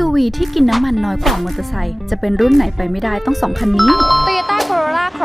UV ที่กินน้ำมันน้อยกว่ามอเตอร์ไซค์จะเป็นรุ่นไหนไปไม่ได้ต้องสองคันนี้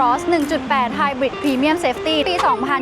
Cross 1.8 Hybrid Premium Safety ปี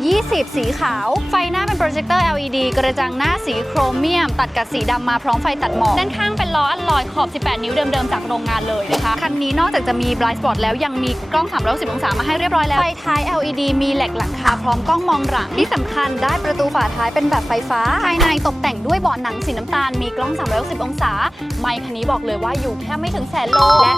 2020 สีขาว ไฟหน้าเป็นโปรเจคเตอร์ LED กระจังหน้าสีโครเมียม ตัดกับสีดำมาพร้อมไฟตัดหมอก ด้านข้างเป็นล้ออัลลอยขอบ 18 นิ้วเดิมๆ จากโรงงานเลยนะคะ คันนี้นอกจากจะมี blind spot แล้วยังมีกล้อง 360 องศามาให้เรียบร้อยแล้ว ไฟท้าย LED มีแหลกหลังคาพร้อมกล้องมองหลัง ที่สำคัญได้ประตูฝาท้ายเป็นแบบไฟฟ้า ภายในตกแต่งด้วยเบาะหนังสีน้ำตาล มีกล้อง 360 องศา ไมค์คันนี้บอกเลยว่าอยู่แค่ไม่ถึงแสนโล และ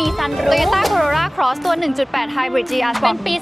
มีซันรูฟ Toyota Corolla Cross ตัว 1.8 Hybrid GR Sport เป็นปี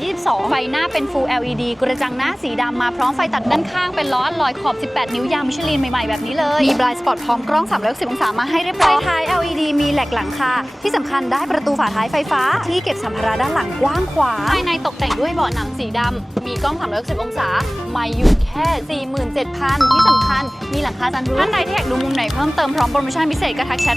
2022 ไฟหน้าเป็น Full LED กระจังหน้าสีดำมาพร้อมไฟตัดด้านข้างเป็นล้ออัลลอยขอบ 18 นิ้วยางมิชลินใหม่ ๆ แบบนี้เลย มี blind spot พร้อมกล้อง 360 องศามาให้เรียบร้อยไฟท้าย LED มีแหลกหลังคาที่สำคัญได้ประตูฝาท้ายไฟฟ้า ที่เก็บสัมภาระด้านหลังกว้างขวางภายในตกแต่งด้วยเบาะหนังสีดำมีกล้อง 360 องศาไม่อยู่แค่ 47,000 ที่สำคัญมีหลังคาซันรูฟท่านใดที่อยากดูมุมไหนเพิ่มเติมพร้อมโปรโมชั่นพิเศษก็ทักแชท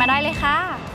มาได้เลยค่ะ